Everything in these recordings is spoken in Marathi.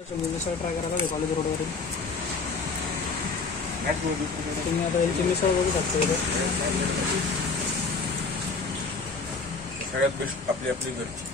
मिसळ ट्राय करायला लागेल कॉलेज रोडवरील तुम्ही आता यांची मिसळ बघू शकता इथे. सगळ्यात बेस्ट आपली आपली घरची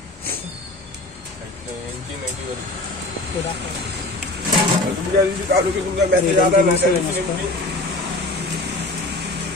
यांची नाही घरची ते दाखवा. तुम्ही ज्या दिवशी चालू की तुमचा मेसेज आला ना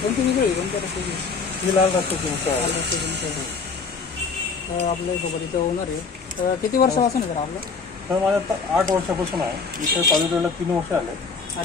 कोणती मिसळ आहे कोणत्या रस्त्याची लाल रस्त्याची मिसळ आहे. लाल रस्त्याची मिसळ आहे. तर आपल्यासोबत इथं ओनर आहे. किती वर्षापासून आहे सर आपलं? तर माझ्या आता आठ वर्षापासून आहे. इथे कॉलेजला तीन वर्ष आले.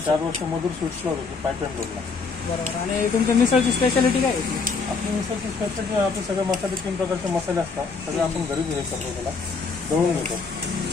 चार वर्ष मधुर स्वीट्सला होते पाईपलाईन रोडला बरोबर. आणि तुमच्या मिसळची स्पेशालिटी काय आपली मिसळची स्पेशालिटी आपले सगळे मसाले तीन प्रकारचे मसाले असतात. सगळे आपण घरीच हे करतो त्याला. दळून घेतो.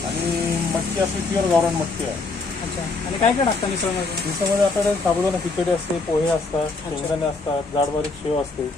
आणि मटकी आपली प्युअर गावरान मटकी आहे. अच्छा. आणि काय काय टाकता मिसळमध्ये? मिसळमध्ये आपल्याकडे साबुदाणा खिचडी असते पोहे असतात शेंगदाणे असतात जाड बारीक शेव असते.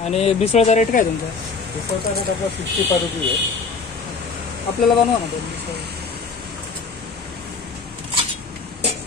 आणि मिसळचा रेट काय तुमचा? मिसळचा रेट आपला सिक्स्टी फाय रुपये आहे. आपल्याला बनवा ना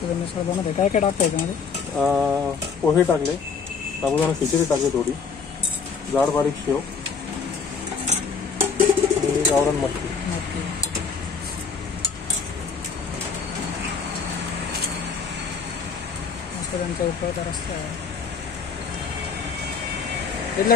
मिसळ मिसळ बनवते काय काय टाकतं याच्यामध्ये अं, पोहे टाकले. साबुदाणा खिचडी टाकली थोडी. जाड बारीक शेव. आणि गावरान मटकी. मस्त त्यांचा उकळता रस्ता आहे.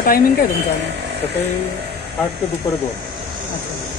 टायमिंग काय तुमचं? सकाळी आठ ते दुपारी दोन. अच्छा.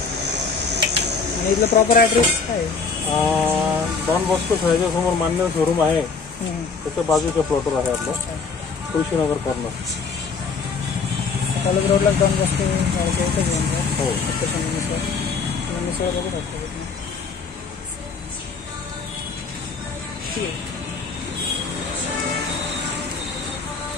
आणि इथलं प्रॉपर ॲड्रेस काय डॉन बॉस्को साहेबच्या समोर मान्य शोरूम आहे. त्याच्या बाजूच्या प्लॉटवर आहे आपलं. तुळशीनगर कॉर्नर कॉलेज रोडला घेऊन जा. हो. मिसळ बघू शकता तिथनं.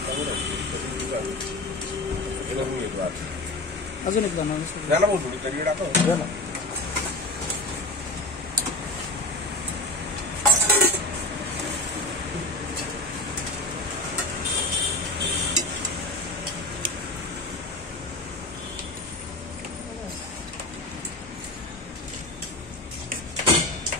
ठीक आहे तर्री जाऊ हे करून घेतो आज. अजून एक बनवा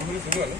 我们走了老